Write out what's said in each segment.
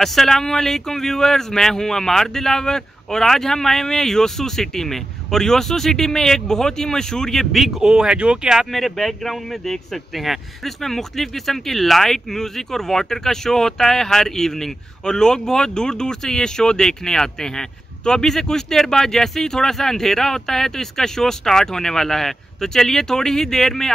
असलकुम व्यूअर्स मैं हूँ अमार दिलावर और आज हम आए हुए हैं योसू सिटी में। और योसू सिटी में एक बहुत ही मशहूर ये बिग ओ है जो कि आप मेरे बैकग्राउंड में देख सकते हैं। इसमें मुख्तलिफ़ किस्म की लाइट म्यूज़िक और वाटर का शो होता है हर इवनिंग और लोग बहुत दूर दूर से ये शो देखने आते हैं। तो अभी से कुछ देर बाद जैसे ही थोड़ा सा अंधेरा होता है तो इसका शो स्टार्ट होने वाला है। तो चलिए थोड़ी ही देर में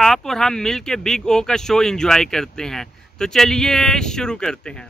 आप और हम मिल के बिग ओ का शो इंजॉय करते हैं। तो चलिए शुरू करते हैं।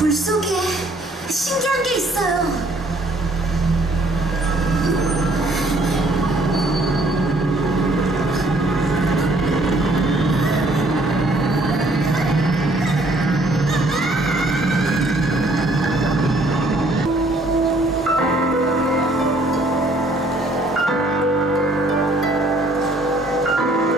물 속에 신기한 게 있어요.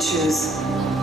choose.